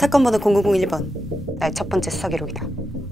사건 번호 0001번. 나의 첫 번째 수사 기록이다.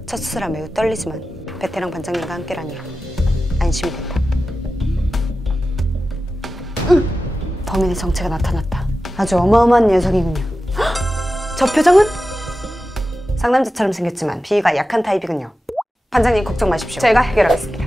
첫 수사라 매우 떨리지만 베테랑 반장님과 함께라니 안심이 된다. 응! 범인의 정체가 나타났다. 아주 어마어마한 녀석이군요. 헉! 저 표정은? 상남자처럼 생겼지만 비위가 약한 타입이군요. 반장님 걱정 마십시오. 제가 해결하겠습니다.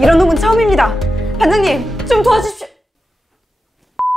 이런 놈은 처음입니다. 반장님 좀 도와주십시오.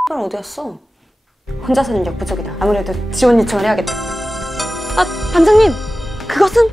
넌 어디였어? 혼자서는 역부족이다. 아무래도 지원 요청을 해야겠다. 아, 반장님! 그것은?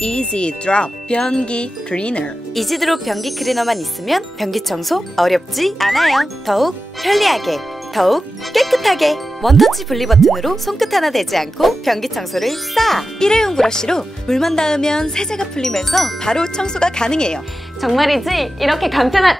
Easy Drop 변기 클리너 Easy Drop 변기 클리너만 있으면 변기 청소 어렵지 않아요 더욱 편리하게 더욱 깨끗하게 원터치 분리 버튼으로 손끝 하나 대지 않고 변기 청소를 싸 일회용 브러쉬로 물만 닿으면 세제가 풀리면서 바로 청소가 가능해요 정말이지? 이렇게 간편한...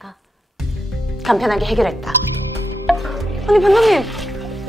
아, 간편하게 해결했다. 아니, 반장님!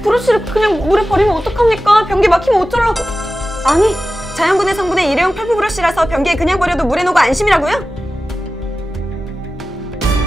브러쉬를 그냥 물에 버리면 어떡합니까? 변기 막히면 어쩌려고... 아니, 자연분해 성분의 일회용 펄프 브러쉬라서 변기에 그냥 버려도 물에 녹아 안심이라고요?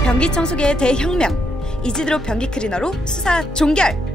변기 청소계의 대혁명 이지드롭 변기 클리너로 수사 종결